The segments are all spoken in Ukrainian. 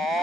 Oh.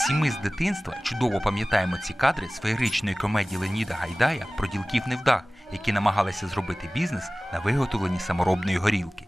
Всі ми з дитинства чудово пам'ятаємо ці кадри з феєричної комедії Леніда Гайдая про ділків невдах, які намагалися зробити бізнес на виготовленні саморобної горілки.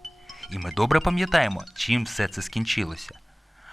І ми добре пам'ятаємо, чим все це скінчилося.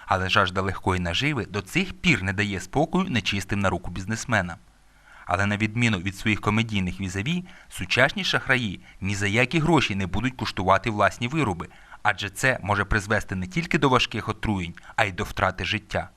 Але жажда легкої наживи до цих пір не дає спокою нечистим на руку бізнесменам. Але на відміну від своїх комедійних візаві, сучасні шахраї ні за які гроші не будуть куштувати власні вироби, адже це може призвести не тільки до важких отруєнь, а й до втрати життя.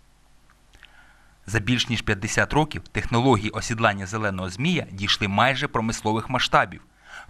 За більш ніж 50 років технології осідлання зеленого змія дійшли майже промислових масштабів.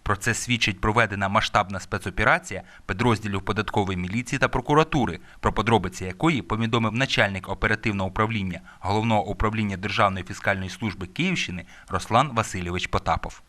Про це свідчить проведена масштабна спецоперація підрозділів податкової міліції та прокуратури, про подробиці якої повідомив начальник оперативного управління головного управління Державної фіскальної служби Київщини Руслан Васильович Потапов.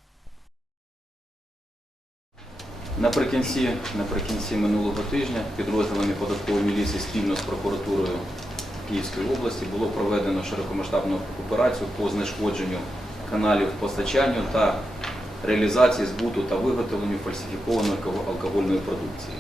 Наприкінці, наприкінці минулого тижня підрозділами податкової міліції спільно з прокуратурою Київської області було проведено широкомасштабну операцію по знешкодженню каналів постачанню та реалізації збуту та виготовленню фальсифікованої алкогольної продукції.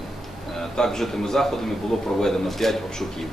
Е, Так, вжитими заходами було проведено 5 обшуків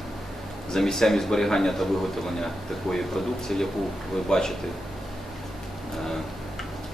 за місцями зберігання та виготовлення такої продукції, яку ви бачите е,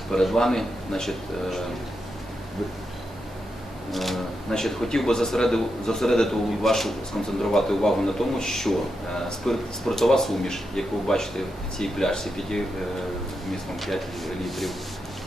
перед вами. Значить, е, Значить, хотів би зосередив- зосередити вашу сконцентрувати увагу на тому, що е, спирт, спиртова суміш, яку ви бачите в цій пляшці під е, вмістом 5 літрів,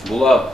була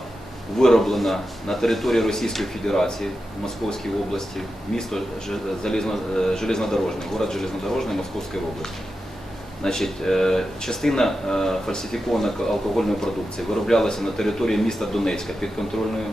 вироблена на території Російської Федерації в Московській області, місто е, Железнодорожне, город Железнодорожний Московської області. Значить, е, частина е, фальсифікованої алкогольної продукції вироблялася на території міста Донецька підконтрольною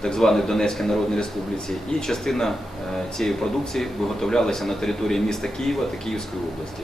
так званої Донецької Народної Республіці, і частина е, цієї продукції виготовлялася на території міста Києва та Київської області.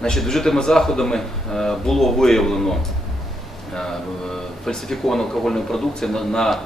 Значить, вжитими заходами е, було виявлено е, фальсифіковану алкогольну продукцію на,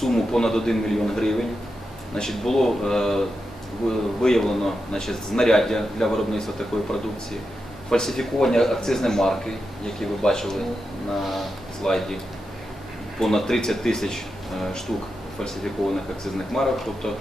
суму понад 1 мільйон гривень. Значить, було виявлено значить, знаряддя для виробництва такої продукції, фальсифіковані акцизні марки, які ви бачили на слайді понад 30 тисяч е, штук фальсифікованих акцизних марок. Тобто,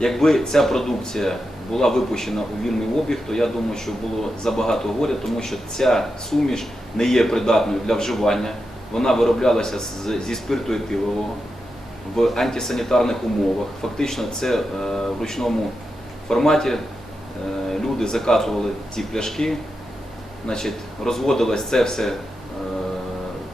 якби ця продукція була випущена у вільний обіг, то я думаю, що було забагато горя, тому що ця суміш не є придатною для вживання. Вона вироблялася зі спирту етилового в антисанітарних умовах. Фактично, це е, в ручному форматі е, люди закатували ці пляшки, значить, розводилось це все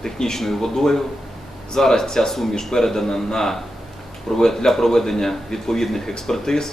технічною водою. Зараз ця суміш передана на для проведення відповідних експертиз.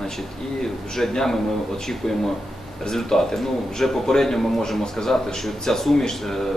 Значить, і вже днями ми очікуємо результати. Ну, вже попередньо ми можемо сказати, що ця суміш е,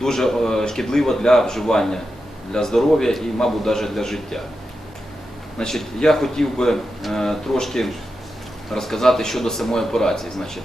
дуже е, шкідлива для вживання, для здоров'я і, мабуть, навіть для життя. Значить, я хотів би е, трошки розказати щодо самої операції. Значить,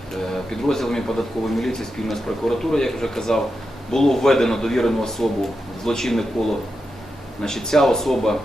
підрозділами податкової міліції спільно з прокуратурою, як вже казав, було введено довірену особу в злочинне коло. Значить, ця особа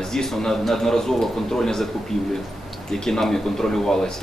е, здійснила неодноразово контрольні закупівлі, які нами контролювалися.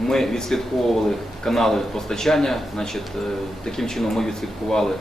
Ми відслідковували канали постачання. Значить, е, таким чином ми відслідкували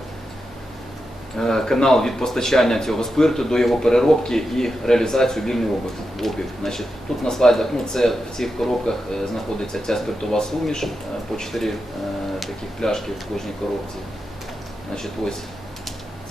е, канал від постачання цього спирту до його переробки і реалізацію вільний обіг. Значить, тут на слайдах ну, це, в цих коробках знаходиться ця спиртова суміш по 4 таких пляшки в кожній коробці. Значить, ось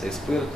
цей спирт.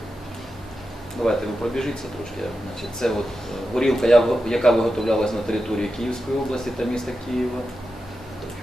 Давайте ви пробіжіться трошки. Значить, це от е, горілка, яка виготовлялась на території Київської області та міста Києва,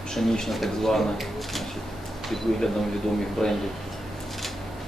пшенічна так звана, значить, під виглядом відомих брендів.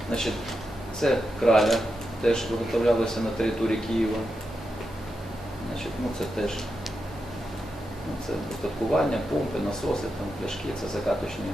Значить, це краля, теж виготовлялася на території Києва. Значить, ну, це теж ну, це устаткування, помпи, насоси, там, пляшки, це закаточні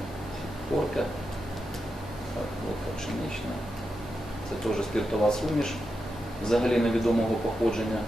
порка. Пшенична. Це теж спиртова суміш, взагалі невідомого походження.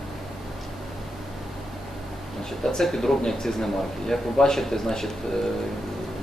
Значить, а це підробні акцизні марки. Як ви бачите, значить, е,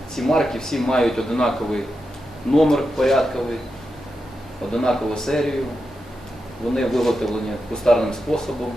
ці марки всі мають одинаковий номер порядковий, одинакову серію. Вони виготовлені кустарним способом,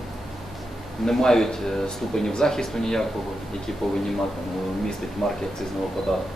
не мають е, ступенів захисту ніякого, які повинні мати, ну, містить марки акцизного податку.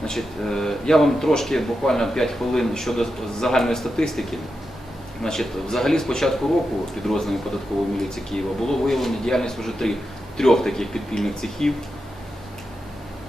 Значить, е, я вам трошки, буквально 5 хвилин щодо загальної статистики. Значить, взагалі з початку року підрозділами податкової міліції Києва було виявлено діяльність вже три, трьох таких підпільних цехів.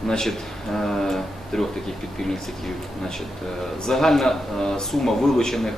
Значить, е, трьох таких підпільних цехів. Значить, е, загальна сума вилучених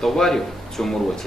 товарів в цьому році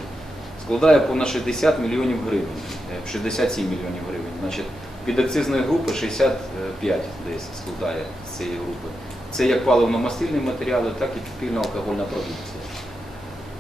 складає понад 60 мільйонів гривень, е, 67 мільйонів гривень. Значить, під акцизної групи 65 десь складає з цієї групи. Це як паливно-мастильні матеріали, так і підпільна алкогольна продукція.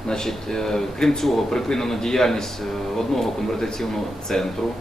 Значить, е, крім цього, припинено діяльність е, одного конвертаційного центру, е,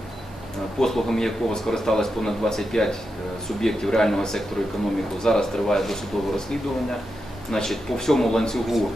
послугами якого скористалось понад 25 е, суб'єктів реального сектору економіки. Зараз триває досудове розслідування. Значить, по всьому ланцюгу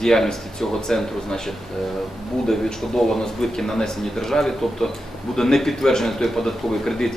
діяльності цього центру е, буде відшкодовано збитки, нанесені державі, тобто буде не підтверджений той податковий кредит,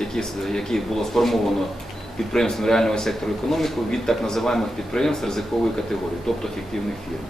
який, було сформовано підприємством реального сектору економіки від так називаємих підприємств ризикової категорії, тобто фіктивних фірм.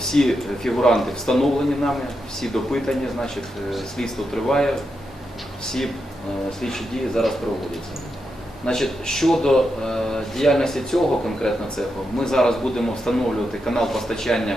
Всі фігуранти встановлені нами, всі допитані, е, слідство триває, всі е, слідчі дії зараз проводяться. Значить, щодо е, діяльності цього конкретно цеху, ми зараз будемо встановлювати канал постачання.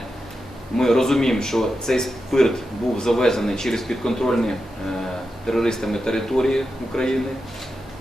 Ми розуміємо, що цей спирт був завезений через підконтрольні е, терористами території України.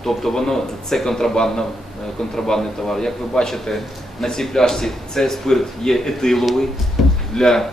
Тобто воно це контрабандна, е, контрабандний товар. Як ви бачите, на цій пляшці цей спирт є етиловий для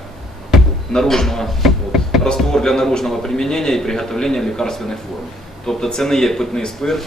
наружного от, раствор для наружного примінення і приготовлення лікарственних форм. Тобто це не є питний спирт.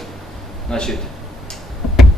Значить,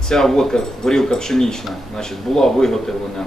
ця водка, горілка пшенична, значить, була виготовлена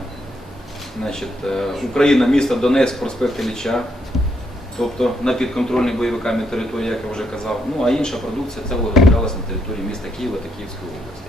значить, е, Україна, місто Донецьк, проспект Ілліча, тобто на підконтрольних бойовиками території, як я вже казав. Ну а інша продукція це виготовлялася на території міста Києва та Київської області.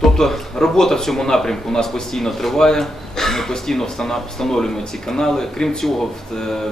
Тобто робота в цьому напрямку у нас постійно триває, ми постійно встановлюємо ці канали. Крім цього, в, е,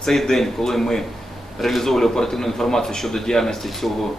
цей день, коли ми реалізовували оперативну інформацію щодо діяльності цього,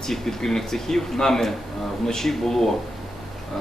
цих підпільних цехів, нами е, вночі було е,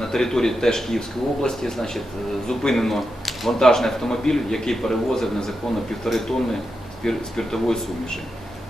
на території теж Київської області е, зупинено вантажний автомобіль, який перевозив незаконно півтори тонни спір- спиртової суміші.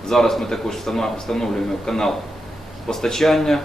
Зараз ми також встановлюємо канал постачання,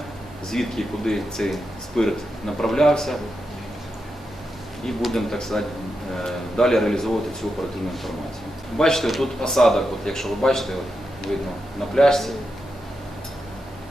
звідки куди цей спирт направлявся, і будемо е, далі реалізовувати цю оперативну інформацію. Бачите, тут осадок, якщо ви бачите, видно на пляжці,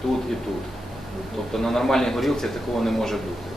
тут і тут. Тобто на нормальній горілці такого не може бути.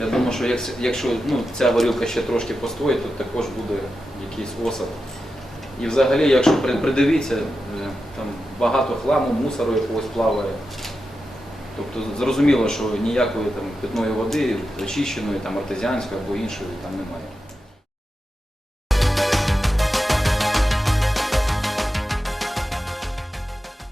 Я думаю, що якщо ну, ця горілка ще трошки постоїть, то також буде якийсь осад. І взагалі, якщо придивіться, е, там багато хламу, мусору якогось плаває. Тобто зрозуміло, що ніякої там питної води, очищеної, там артезіанської або іншої там немає.